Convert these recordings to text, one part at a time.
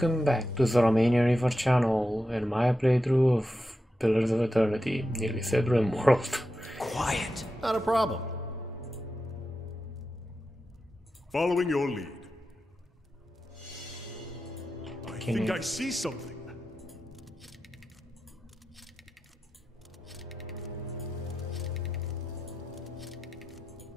Welcome back to the Romanian Reaver channel and my playthrough of Pillars of Eternity, nearly said RimWorld. Quiet. Not a problem. Following your lead. I Can think you- I see something.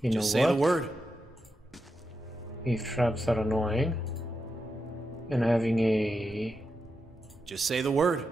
You know Just say what? the word. These traps are annoying. And having a Just say the word.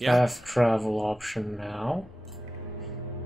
Yeah. fast travel option now.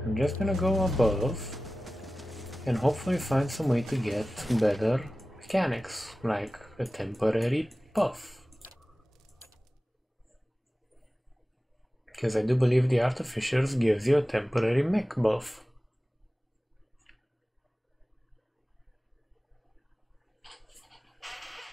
I'm just gonna go above and hopefully find some way to get better mechanics, like a temporary buff. Because I do believe the Artificers gives you a temporary mech buff.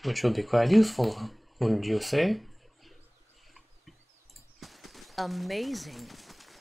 Which will be quite useful, wouldn't you say? Amazing.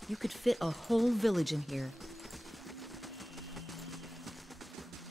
You could fit a whole village in here.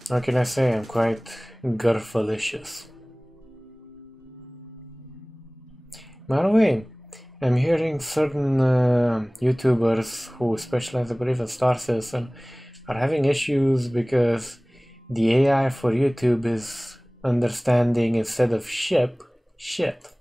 How can I say? I'm quite garfalicious. By the way, I'm hearing certain uh, YouTubers who specialize, I believe, in Star Citizen are having issues because the AI for YouTube is understanding instead of ship, shit.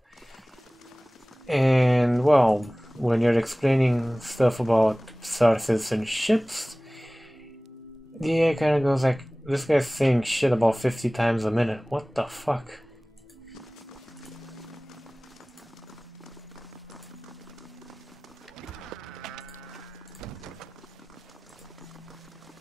And well, when you're explaining stuff about sources and ships, the AI kind of goes like, this guy's saying shit about 50 times a minute. What the fuck?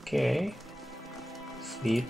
Okay. Sleep.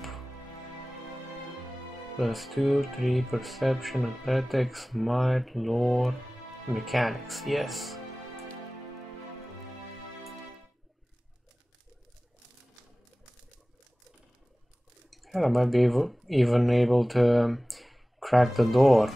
Plus 2, 3, perception, athletics, might, lore, mechanics. Yes. Hell, I might be even able to um, crack the door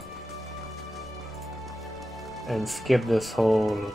and skip this whole.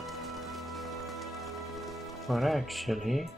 Or actually,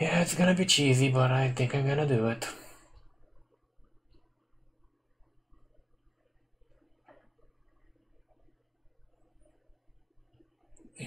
yeah, it's gonna be cheesy, but I think I'm gonna do it.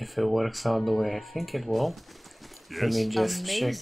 If it works out the way I think it will, let me just check.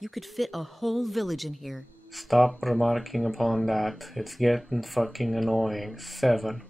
You could fit a whole village in here. Stop remarking upon that. It's getting fucking annoying. Seven.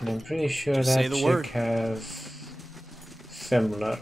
And I'm pretty sure Just that chick word. has similar.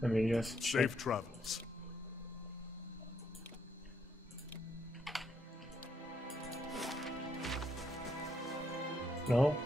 Let me just check. Safe travels. No?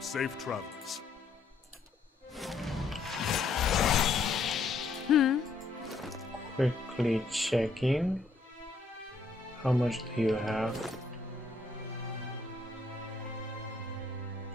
Safe travels. Hmm. Quickly checking. How much do you have?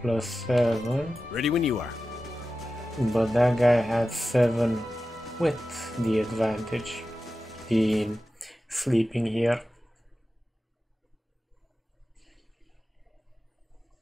Plus seven. Ready when you are. But that guy had seven with the advantage in sleeping here.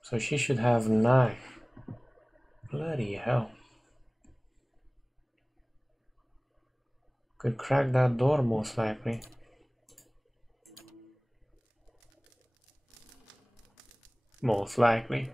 So she should have nine. Bloody hell. Could crack that door most likely. Most likely.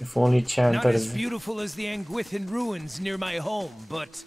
If only Not as beautiful as the Engwithan ruins near my home, but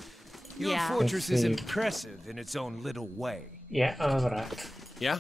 your Yeah. fortress is impressive in its own little way. Yeah, alright. Yeah?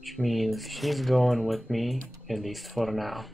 Which means she's going with me, at least for now.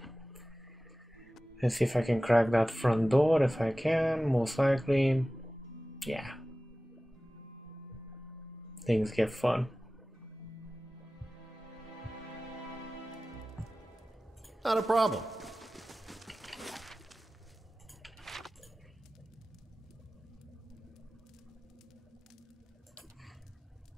Let's see if I can crack that front door. If I can, most likely. Yeah. Things get fun. Not a problem.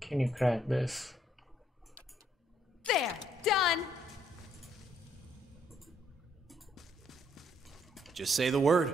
Can you crack this? Just say the word.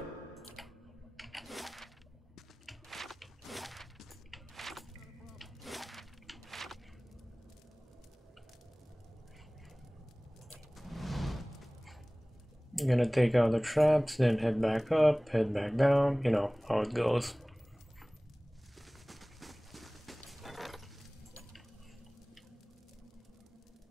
You're gonna take out the traps, then head back up, head back down, you know how it goes.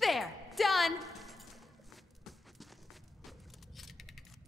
There, done.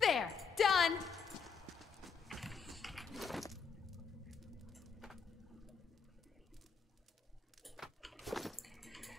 There, done.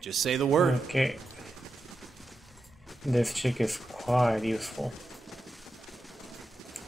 Just say the word. Okay. This chick is quite useful.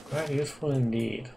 Quite useful indeed.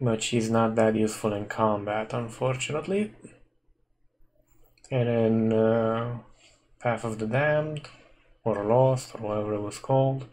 But she's not that useful in combat, unfortunately. And in uh, Path of the Damned, or Lost, or whatever it was called,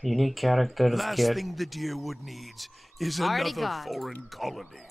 unique characters Last get thing the Dyrwood needs is another foreign colony.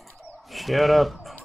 Shut up.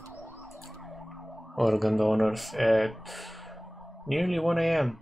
Organ donors at nearly 1 a.m.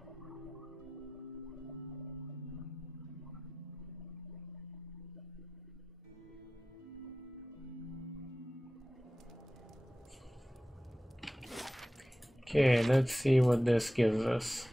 Okay, let's see what this gives us.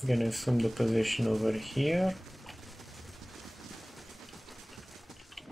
I'm gonna assume the position over here.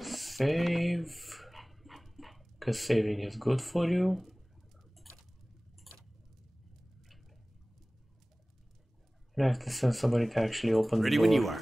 Save. Because saving is good for you. And I have to send somebody to actually open Ready the when you are.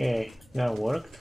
Okay, that worked.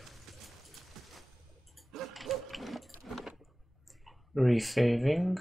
Resaving.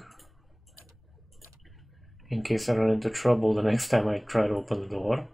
In case I run into trouble the next time I try to open the door.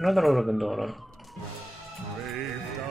Another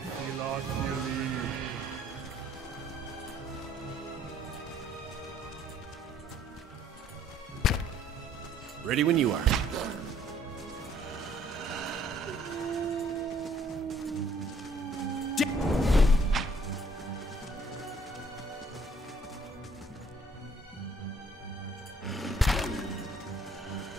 Philos nearly. Ready when you are.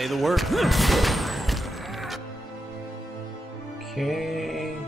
Say the word. Okay.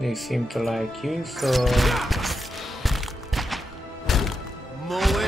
They seem to like you, so Mow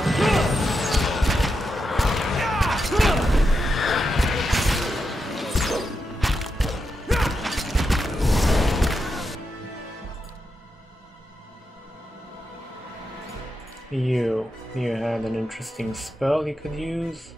interesting spell you could use.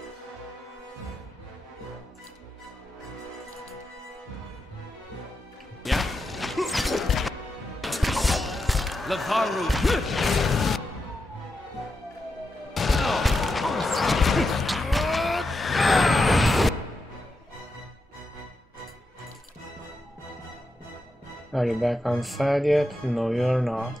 answered yet? No, you're not.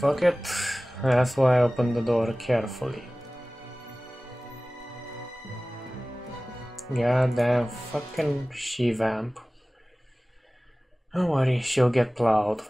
Fuck it. That's why I opened the door carefully. Goddamn fucking she-vamp. Don't worry, she'll get plowed.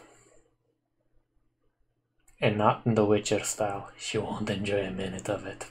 And not in the Witcher style. She won't enjoy a minute of it.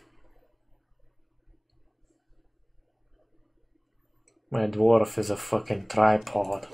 My dwarf is a fucking tripod.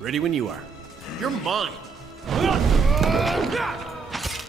Ready when you are. You're mine.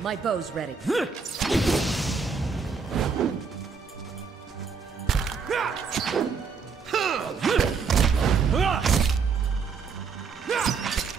My bow's ready.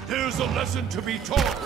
Here's a lesson to be taught.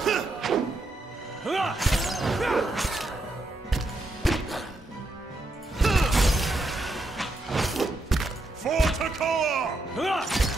For Takoa!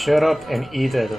Shut up and eat it.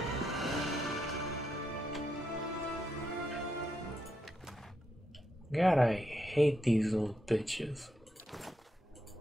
God, I hate these little bitches.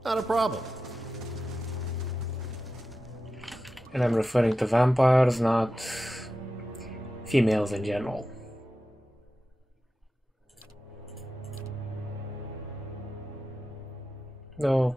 Not a problem. And I'm referring to vampires, not females in general. No,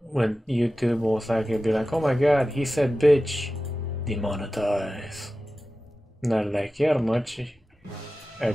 when YouTube most likely be like, oh my god, he said bitch, demonetize. Not like, yeah, much. I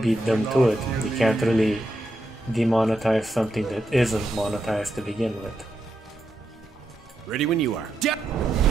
beat them to it. You can't really demonetize something that isn't monetized to begin with. Ready when you are. I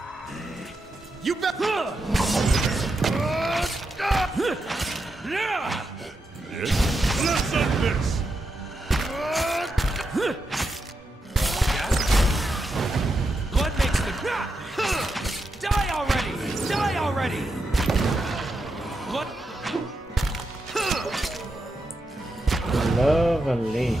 Lovely.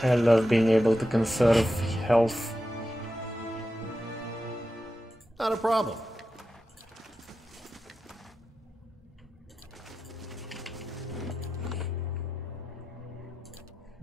I love being able to conserve health. Not a problem.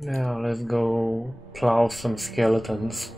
Now let's go plow some skeletons.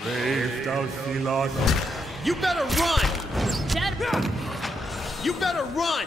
Brave does the You better run. Settle! You better run.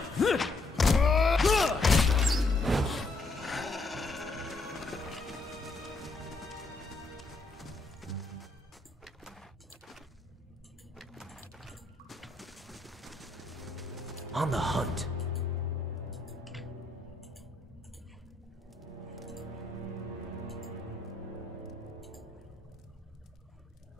On the hunt.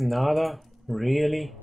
Nada? Really?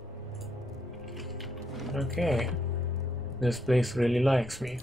Okay. This place really likes me.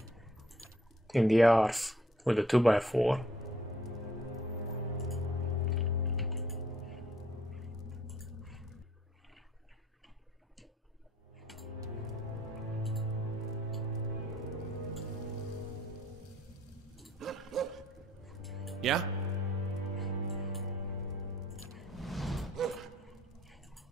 In the arse with a 2x4.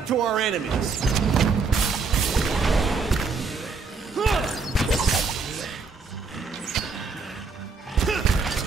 Death to our enemies.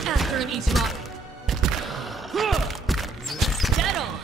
After an each rock. Dead on!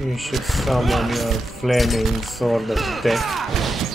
You should summon your flaming sword of death.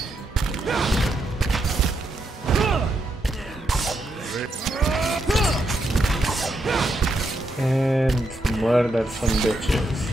Some bitches.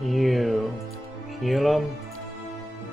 You. Heal them.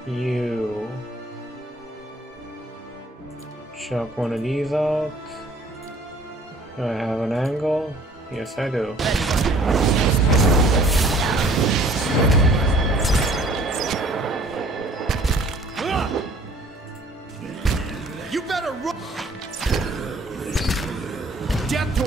You. Chuck one of these out. Do I have an angle? Yes, I do.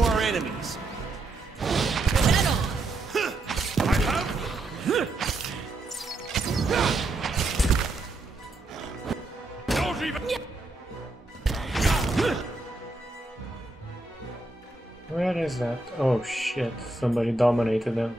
To our enemies! Don't even. Where is that? Oh shit, somebody dominated them.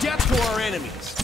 Death to our enemies!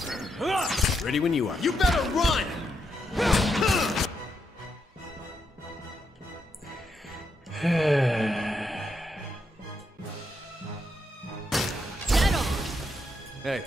Ready when you are. You better run! Hey.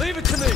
Leave it to me!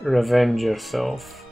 Revenge yourself.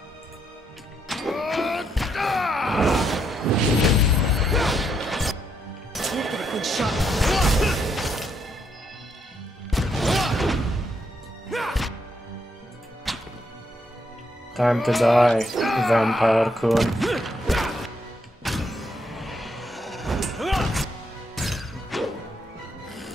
Time to die, Vampire Kun.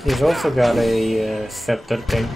He's also got a uh, scepter thing.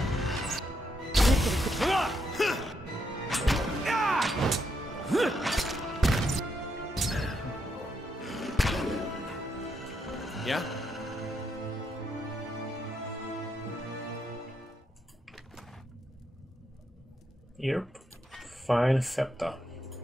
Fine scepter.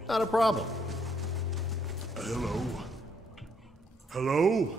Not a problem. Hello. Hello.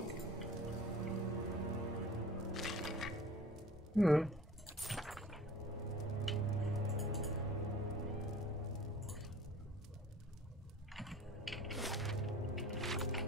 Hmm.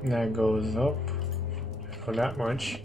That goes up for that much.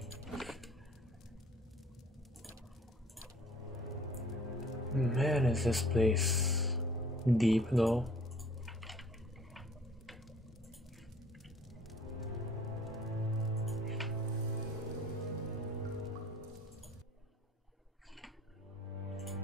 Man, is this place deep though?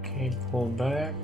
Okay, pull back.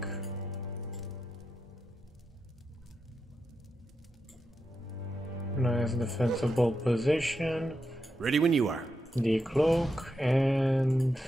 Nice defensible position. Ready when you are. The cloak and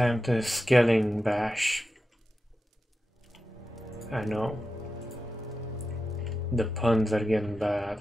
time to scaling bash. I know. The puns are getting bad.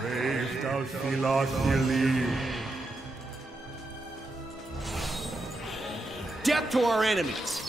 Brave thou Philos believe. Death to our enemies!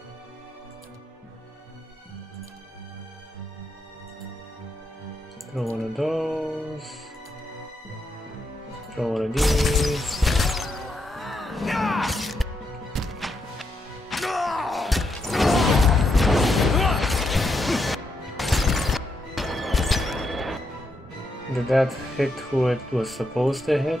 Who it was supposed to hit?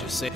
Just say.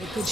Get a good.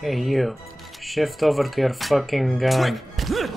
Hey you, shift over to your fucking gun. The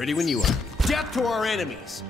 Ready when you are. Death to our enemies!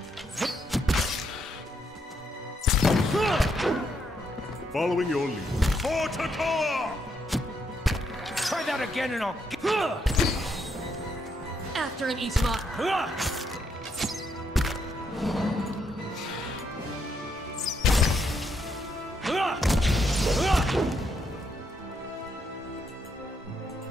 Following your lead. For Takoa! Try that again and I'll. After him, eat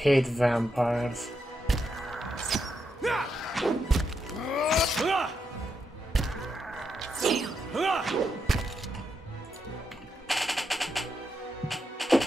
hate vampires.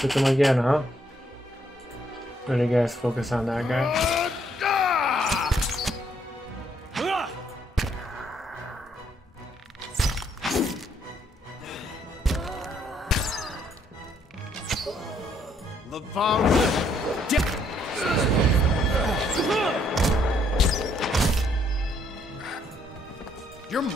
Took him again, huh? Really guys focus on that guy.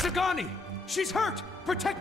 Sagani! She's hurt! Protect!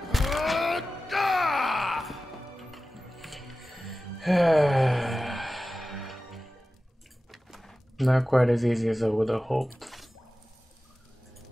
Not quite as easy as I would have hoped.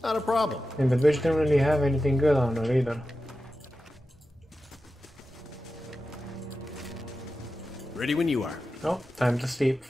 Not a problem. And the bitch didn't really have anything good on her either. Ready when you are. Oh, time to sleep.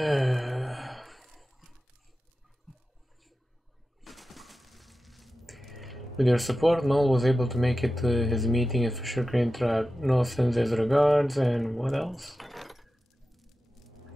With your support, Null was able to make it to his meeting at Fisher Green Track. Null sends regards, and what else?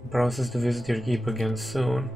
He promises to visit your keep again soon.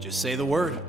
Just say the word.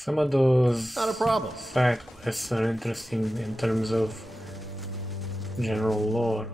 Some of those Not a problem. side quests are interesting in terms of general lore.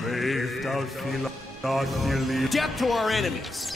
Brave thou Philadelphia. Death to our enemies!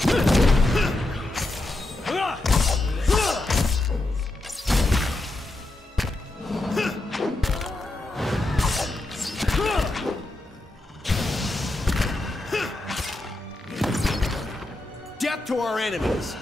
Death to our enemies!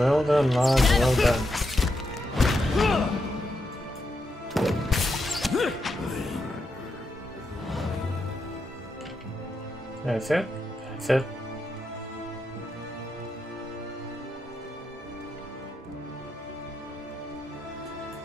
Well done, lad, well done. That's it? That's it.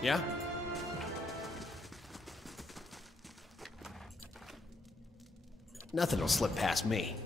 Yeah? Nothing will slip past me.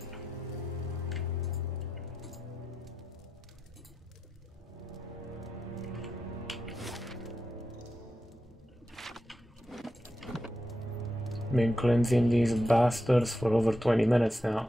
Been cleansing these bastards for over 20 minutes now.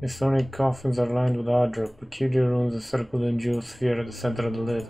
The sonic coffins are lined with Adra. Peculiar runes encircled in jewel sphere at the center of the lid.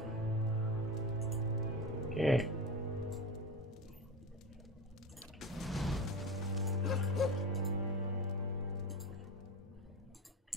Okay.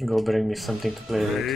Go bring me something to play with.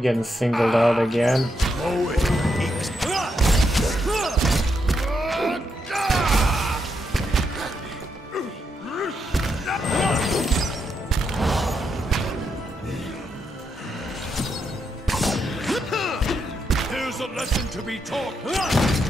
Getting singled out again? There's a lesson to be taught.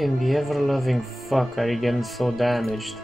In the ever-loving fuck are you getting so damaged?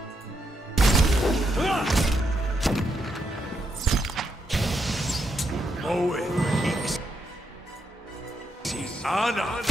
Moe Ix. Anna.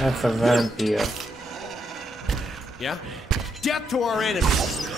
That's a vampire. Yeah? Death to our enemies!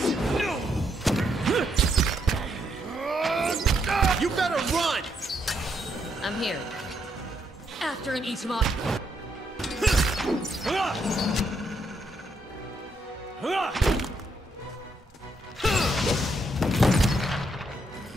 You better run! I'm here. After an Ichimonk.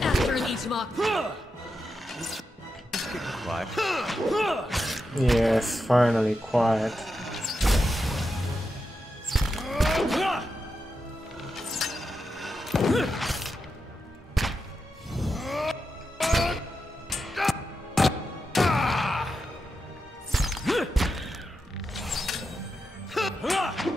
After an Ichimonk. Yes, finally quiet.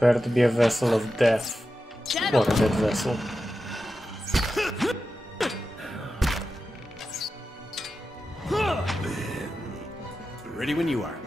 Prepare to be a vessel of death. Or a dead vessel. Ready when you are.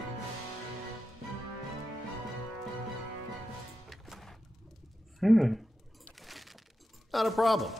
Hmm. Not a problem.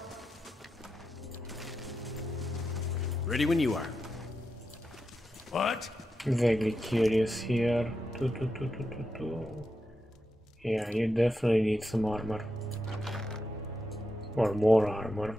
Ready when you are. What? Vaguely curious here. Tu, tu, tu, tu, tu, tu. Yeah, you definitely need some armor. Or more armor.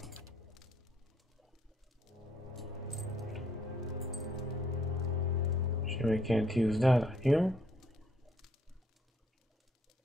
Sure, we can't use that on you.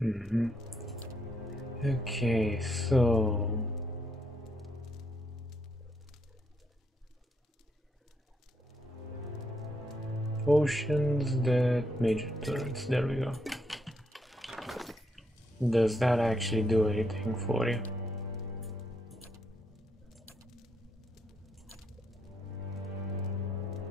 Mm-hmm. Okay, so Potions that major turrets, there we go. Does that actually do anything for you?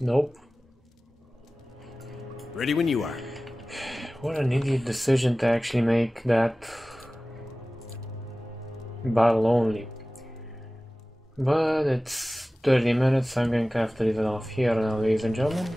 Nope. Ready when you are. What an idiot decision to actually make that battle only. But it's 30 minutes, I'm going to have to leave it off here now, ladies and gentlemen.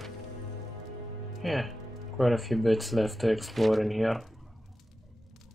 Yeah, quite a few bits left to explore in here.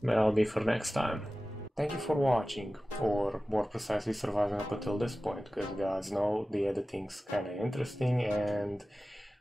But I'll be for next time. Thank you for watching, or more precisely surviving up until this point, because guys know the editing's kinda interesting and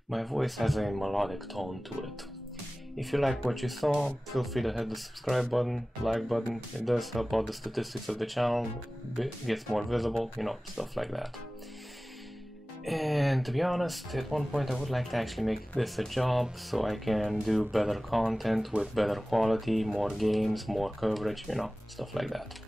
my voice has a melodic tone to it. If you like what you saw, feel free to hit the subscribe button, like button, it does help out the statistics of the channel, gets more visible, you know, stuff like that. And to be honest, at one point I would like to actually make this a job so I can do better content with better quality, more games, more coverage, you know, stuff like that.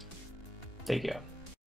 Take care.